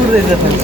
Buradayız efendim.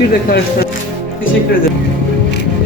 Bir de karşıda. Teşekkür ederim.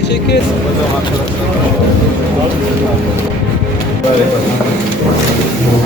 Teşekkür ederim.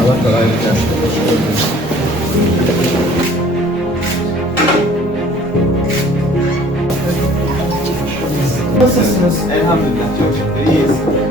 Allah kolaylık. Nasılsınız? Elhamdülillah çok şükür iyiyiz.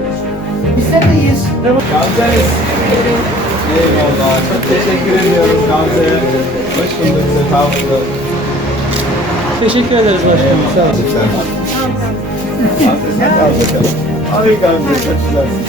Gamze'niz. Eyvallah. Çok teşekkür ediyoruz Gamze. Hoş bulduk. Sefa bulduk. Teşekkür ederiz başkanım. Sağ olun. Sen kal bakalım. Ay Gamze çok güzelsin.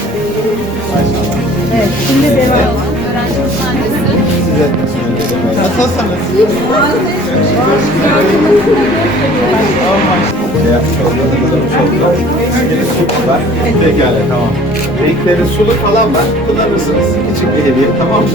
Evet, şimdi devam. Size teşekkür ederim. Nasılsınız? Pekala, tamam. Renkleri sulu falan var. Kullanırsınız. Küçük bir hediye, tamam mı?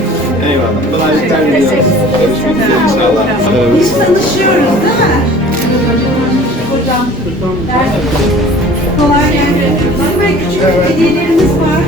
Eyvallah. Kolaylıklar diliyoruz. Görüşmek üzere inşallah. Biz tanışıyoruz değil mi? Hocam. Kolay gelsin. Ve küçük hediyelerimiz var.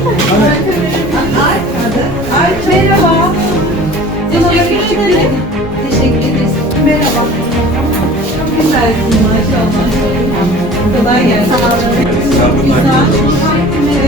Güzelsin maşallah. Kolay gelsin.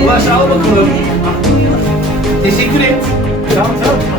Ulaş al bakalım. Teşekkür et. Tamam. Tamam.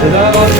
Seda var,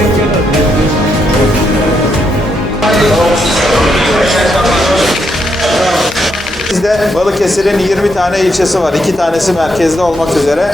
Bizde Balıkesir'in 20 tane ilçesi var. 2 tanesi merkezde olmak üzere.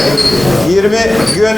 20 gün,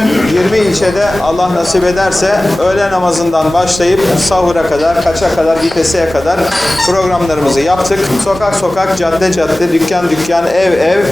20 ilçede Allah nasip ederse öğle namazından başlayıp sahura kadar, kaça kadar, viteseye kadar programlarımızı yaptık. Sokak sokak, cadde cadde, dükkan dükkan, ev ev,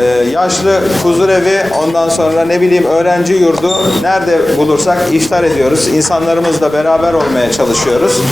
e, yaşlı huzur evi, ondan sonra ne bileyim öğrenci yurdu nerede bulursak iftar ediyoruz. İnsanlarımızla beraber olmaya çalışıyoruz.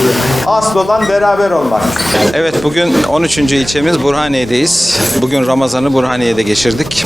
Asıl olan beraber olmak. Evet bugün 13. ilçemiz Burhaniye'deyiz. Bugün Ramazan'ı Burhaniye'de geçirdik.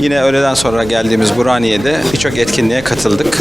Yine öğleden sonra geldiğimiz Burhaniye'de birçok etkinliğe katıldık.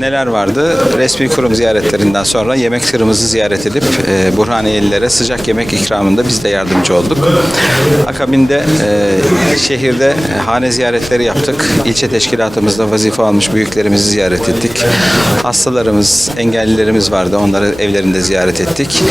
Neler vardı? Resmi kurum ziyaretlerinden sonra yemek tırımızı ziyaret edip e, Burhaniyelilere sıcak yemek ikramında biz de yardımcı olduk. Akabinde e, şehirde e, hane ziyaretleri yaptık. İlçe teşkilatımızda vazife almış büyüklerimizi ziyaret ettik. Hastalarımız, engellilerimiz vardı. Onları evlerinde ziyaret ettik.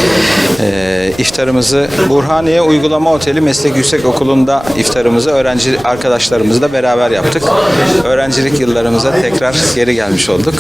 E, iftarımızı Burhaniye Uygulama Oteli Meslek Yüksek Okulu'nda iftarımızı öğrenci arkadaşlarımızla beraber yaptık. Öğrencilik yıllarımıza tekrar geri gelmiş olduk.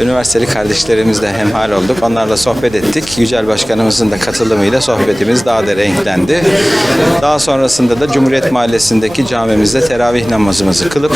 Üniversiteli kardeşlerimizle hemhal olduk. Onlarla sohbet ettik. Yücel Başkanımızın da katılımıyla sohbetimiz daha da renklendi. Daha sonrasında da Cumhuriyet Mahallesi'ndeki camimizde teravih namazımızı kılıp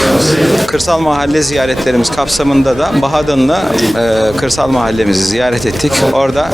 kırsal mahalle ziyaretlerimiz kapsamında da Bahadın'la e, kırsal mahallemizi ziyaret ettik. Orada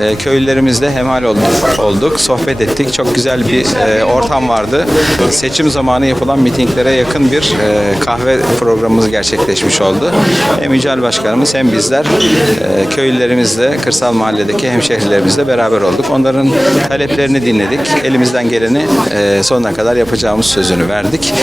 e, köylülerimizle hemhal olduk, olduk, sohbet ettik. Çok güzel bir e, ortam vardı. Seçim zamanı yapılan mitinglere yakın bir e, kahve programımız gerçekleşmiş oldu. Hem Yücel Başkanımız hem bizler e, köylülerimizle, kırsal mahalledeki hemşehrilerimizle beraber olduk. Onların taleplerini dinledik. Elimizden geleni e, sonuna kadar yapacağımız sözünü verdik.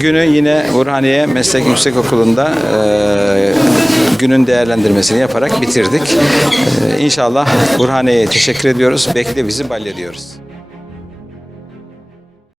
Günü yine Burhaniye Meslek Yüksek Okulu'nda e, günün değerlendirmesini yaparak bitirdik. E, İnşallah Burhaniye'ye teşekkür ediyoruz. Bekle bizi balle diyoruz.